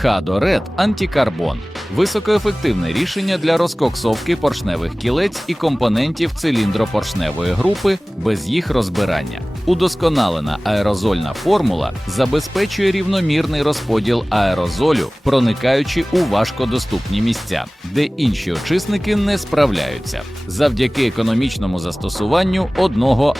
Хадо Ред антикарбон високоефективне рішення для розкоксовки поршневих кілець і компонентів циліндропоршневої групи без їх розбирання. Удосконалена аерозольна формула забезпечує рівномірний розподіл аерозолю, проникаючи у важкодоступні місця, де інші очисники не справляються. Завдяки економічному застосуванню одного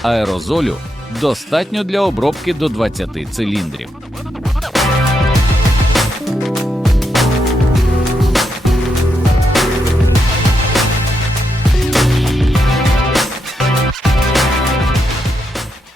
аерозолю достатньо для обробки до 20 циліндрів.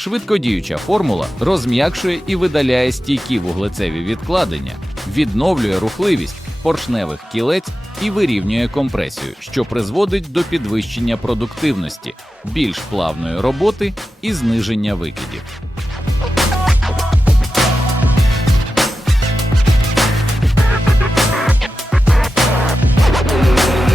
Швидкодіюча формула розм'якшує і видаляє стійкі вуглецеві відкладення, відновлює рухливість поршневих кілець і вирівнює компресію, що призводить до підвищення продуктивності, більш плавної роботи і зниження викидів.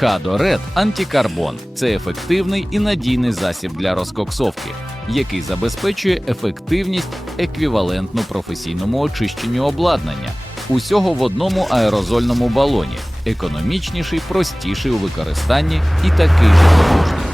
Хадо Ред антикарбон. Це ефективний і надійний засіб для розкоксовки, який забезпечує ефективність еквівалентну професійному очищенню обладнання, усього в одному аерозольному балоні, економічніший, простіший у використанні і такий же потужний.